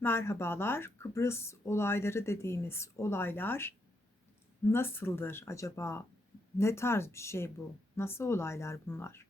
merhabalar. Kıbrıs olayları dediğimiz olaylar nasıldır acaba? Ne tarz bir şey bu? Nasıl olaylar bunlar?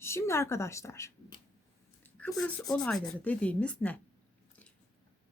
Şimdi arkadaşlar, Kıbrıs olayları dediğimiz ne?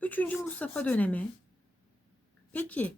3. Mustafa dönemi. Peki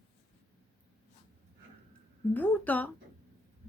burada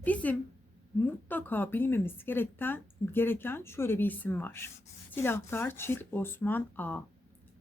bizim mutlaka bilmemiz gereken gereken şöyle bir isim var. Silahtar Çil Osman A.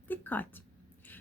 Dikkat!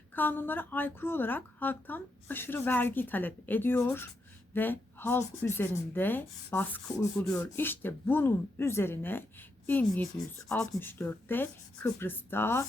Kanunlara aykırı olarak halktan aşırı vergi talep ediyor ve halk üzerinde baskı uyguluyor. İşte bunun üzerine 1764'te Kıbrıs'ta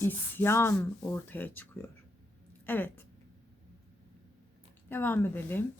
isyan ortaya çıkıyor. Evet. Devam edelim.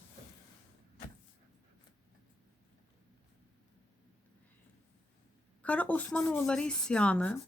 Kara Osmanoğulları isyanı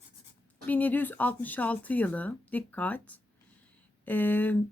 1766 yılı dikkat e,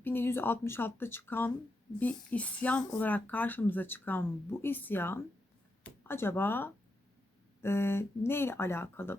1766'da çıkan bir isyan olarak karşımıza çıkan bu isyan acaba e, ne ile alakalı?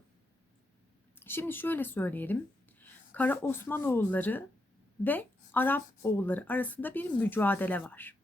Şimdi şöyle söyleyelim. Kara Osmanoğulları ve Arap oğulları arasında bir mücadele var.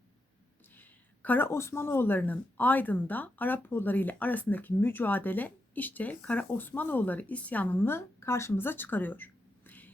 Kara Osmanoğulları'nın Aydın'da Arap oğulları ile arasındaki mücadele işte Kara Osmanoğulları isyanını karşımıza çıkarıyor.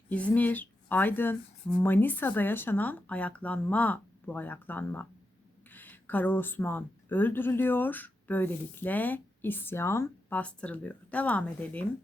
İzmir, Aydın, Manisa'da yaşanan ayaklanma bu ayaklanma. Kara Osman öldürülüyor. Böylelikle isyan bastırılıyor. Devam edelim.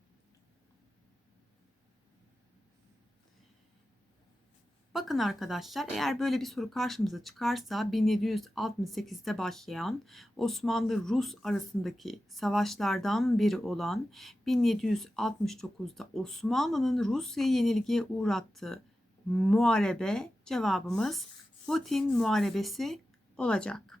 Bakın arkadaşlar eğer böyle bir soru karşımıza çıkarsa 1768'de başlayan Osmanlı-Rus arasındaki savaşlardan biri olan 1769'da Osmanlı'nın Rusya'yı yenilgiye uğrattığı muharebe cevabımız Putin muharebesi olacak.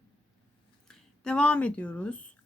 Devam ediyoruz.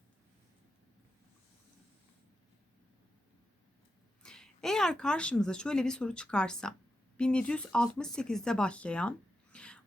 Eğer karşımıza şöyle bir soru çıkarsa 1768'de başlayan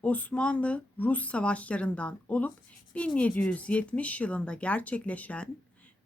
Osmanlı-Rus savaşlarından olup 1770 yılında gerçekleşen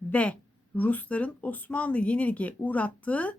ve Rusların Osmanlı yenilgiye uğrattığı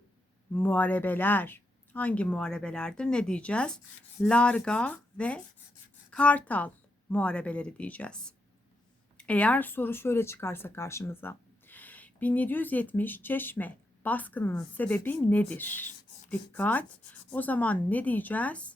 muharebeler hangi muharebelerdir? Ne diyeceğiz? Larga ve Kartal muharebeleri diyeceğiz. Eğer soru şöyle çıkarsa karşımıza. 1770 Çeşme baskınının sebebi nedir? Dikkat. O zaman ne diyeceğiz?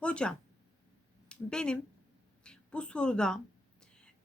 Hocam benim bu soruda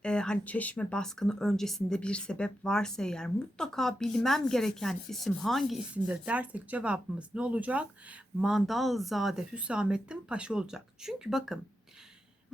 e, hani çeşme baskını öncesinde bir sebep varsa eğer mutlaka bilmem gereken isim hangi isimdir dersek cevabımız ne olacak? Mandalzade Hüsamettin Paşa olacak. Çünkü bakın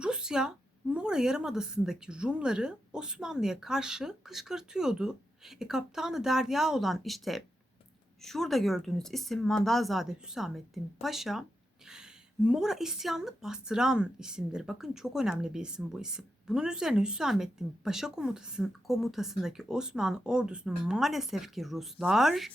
Rusya Mora Yarımadası'ndaki Rumları Osmanlı'ya karşı kışkırtıyordu. E, kaptanı derya olan işte şurada gördüğünüz isim Mandalzade Hüsamettin Paşa Mora isyanını bastıran isimdir. Bakın çok önemli bir isim bu isim. Bunun üzerine Hüsamettin Paşa komutasın, komutasındaki Osmanlı ordusunun maalesef ki Ruslar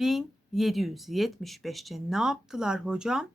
1775'te ne yaptılar hocam?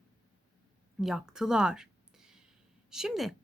Yaktılar. Şimdi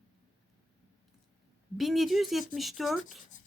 1774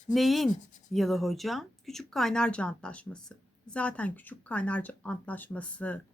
neyin yılı hocam? Küçük Kaynarca Antlaşması. Zaten Küçük Kaynarca Antlaşması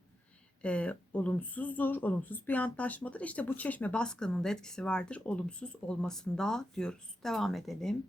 e, olumsuzdur, olumsuz bir antlaşmadır. İşte bu çeşme baskının da etkisi vardır olumsuz olmasında diyoruz. Devam edelim.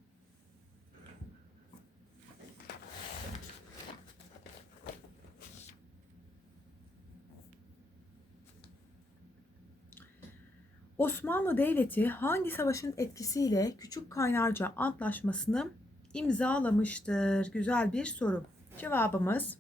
Osmanlı Devleti hangi savaşın etkisiyle Küçük Kaynarca Antlaşması'nı imzalamıştır? Güzel bir soru. Cevabımız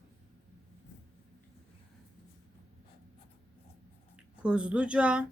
Kozluca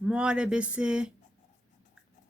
muharebesi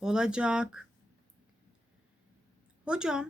olacak. Hocam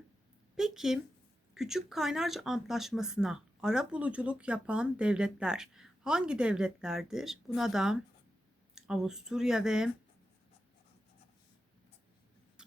peki Küçük Kaynarca Antlaşması'na ara buluculuk yapan devletler hangi devletlerdir? Buna da Avusturya ve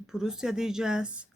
Prusya diyeceğiz.